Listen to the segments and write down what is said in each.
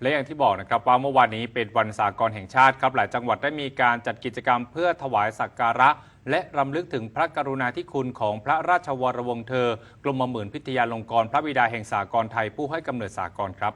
และอย่างที่บอกนะครับว่าเมื่อวานนี้เป็นวันสากลแห่งชาติครับหลายจังหวัดได้มีการจัดกิจกรรมเพื่อถวายสักการะ และรำลึกถึงพระกรุณาธิคุณของพระราชวรวงศ์เธอ กรมหมื่นพิทยาลงกรณ์พระบิดาแห่งสากลไทยผู้ให้กำเนิดสากลครับ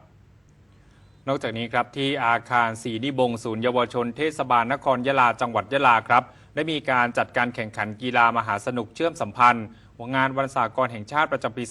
นอกจากนี้ครับที่อาคารสีนิบงศูนย์เยาวชนเทศบาลนครยะลาจังหวัดยะลาครับได้มีการจัดการแข่งขันกีฬามหาสนุกเชื่อมสัมพันธ์งานวันสากลแห่งชาติประจำปี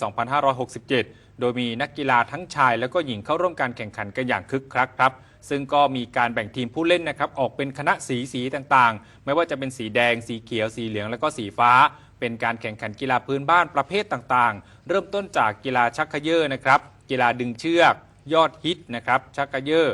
2567 โดยมีนักกีฬาทั้งชายและก็หญิงเข้าร่วมการแข่งขันกันอย่างคึกคักครับ ซึ่งก็มีการแบ่งทีมผู้เล่นนะครับออกเป็นคณะสีสีต่างๆ ไม่ว่าจะเป็นสีแดง สีเขียว สีเหลืองและก็สีฟ้า เป็นการแข่งขันกีฬาพื้นบ้านประเภทต่างๆ เริ่มต้นจากกีฬาชักเขยอนะครับ กีฬาดึงเชือก ยอดฮิตนะครับชักเขยอ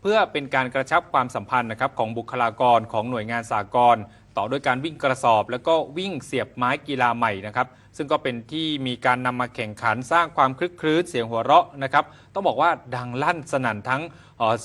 เพื่อเป็นการกระชับความสัมพันธ์นะครับของบุคลากรของหน่วยงานสากล ต่อด้วยการวิ่งกระสอบ แล้วก็วิ่งเสียบไม้กีฬาใหม่นะครับ ซึ่งก็เป็นที่มีการนำมาแข่งขันสร้างความคลึกคลื้นเสียงหัวเราะนะครับ ต้องบอกว่าดังลั่นสนั่นทั้ง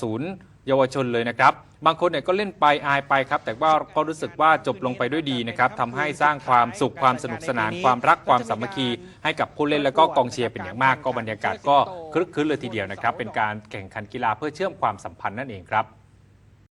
ศูนย์เยาวชนเลยนะครับ บางคนเนี่ยก็เล่นไปอายไปครับ แต่ว่าก็รู้สึกว่าจบลงไปด้วยดีนะครับทำให้สร้างความสุขความสนุกสนานความรักความสามัคคี ให้กับผู้เล่นและก็กองเชียร์เป็นอย่างมาก ก็บรรยากาศก็คลึกคลื้นเลยทีเดียวนะครับ เป็นการแข่งขันกีฬาเพื่อเชื่อมความสัมพันธ์นั่นเองครับ